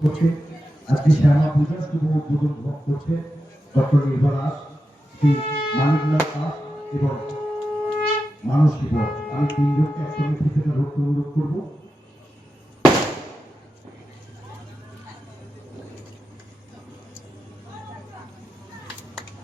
করছে। আজকে শ্যামা পূজার শুভ উদ্বোধন করছে ডক্টর নির্ভর দাস শ্রী মানিকলাল দাস এবং মানসী বর আমি তিনজনকে একসঙ্গে থেকে ধরতে অনুরোধ করব।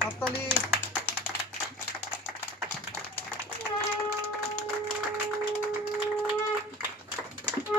হাততালি।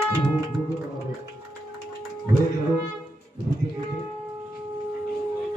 শুভ উদ্বোধন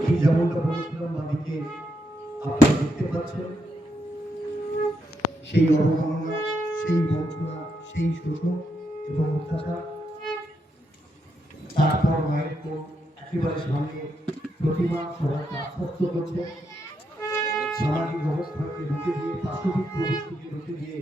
ঠিক যেমনটা বলেছিলাম বাদিকে আপনারা দেখতে পাচ্ছেন? সেই অবমাননা, সেই বঞ্চনা, সেই শোষণ এবং অত্যাচার, তারপর মায়ের কোল একেবারে সামনে প্রতিমা সবাইকে আশ্বস্ত করছে সামাজিক অবস্থাকে ঢুকে দিয়ে, পাশবিক প্রবৃত্তিকে ঢুকে দিয়ে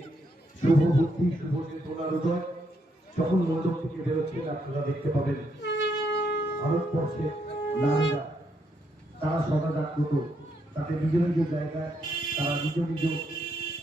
শুভ বুদ্ধি, শুভ চেতনার উদয় যখন মন্দির থেকে বেরোচ্ছেন আপনারা দেখতে পাবেন ভারতবর্ষে নারীরা তারা সদা জাগ্রত। তাতে নিজ নিজ জায়গায় তারা নিজ নিজ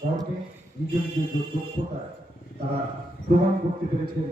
কর্মে, নিজ নিজ দক্ষতায় তারা প্রমাণ করতে পেরেছেন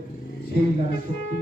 সেই নারী শক্তি,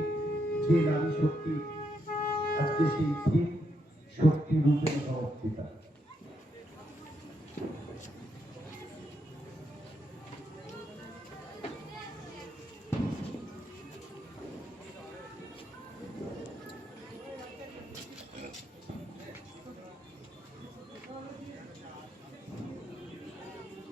যে নারী শক্তি, আজকে সেই ঠিক শক্তি রূপে অবস্থিতা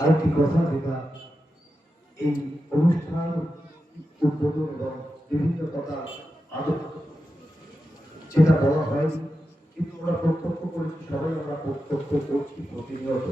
আরেকটি কথা যেটা এই অনুষ্ঠান উদ্বোধন এবং বিভিন্ন কথা আদর যেটা বলা হয়নি কিন্তু আমরা প্রত্যক্ষ করেছি, সবাই আমরা প্রত্যক্ষ করছি প্রতিনিয়ত।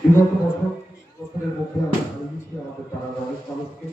বিগত বছর, বছরের মধ্যে আমরা হারিয়েছি আমাদের পাড়ার অনেক মানুষকে।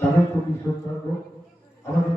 তাদের প্রতি শ্রদ্ধার্ঘ আমাদের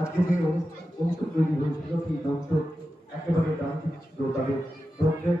আজকে যে অনুষ্ঠান তৈরি হয়েছিল, সেই মঞ্চ একেবারে ডান দিকে ছিল, তাদের পোর্ট্রেট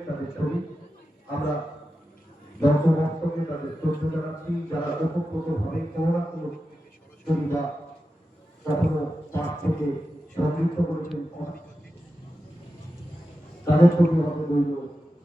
তাদের প্রতি আমাদের রইল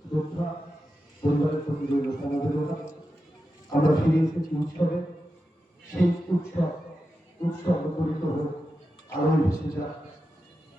শ্রদ্ধা পরিবারের প্রতি রইল সমবেদনা। আমরা ফিরে এসেছি উৎসবে। সেই উৎসব উৎসব মুখরিত হোক আলোয় ভেসে যাক।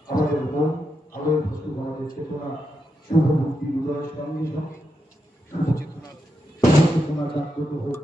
আমাদের মন আলোয় ভাসুক, আমাদের চেতনা শুভ বুদ্ধি উদয়ের সঙ্গে শুভ চেতনা জাগ্রত হোক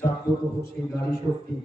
জাগ্রত হোক সেই নারী শক্তি,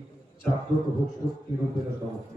জাগ্রত হোক শক্তি রূপের সমস্ত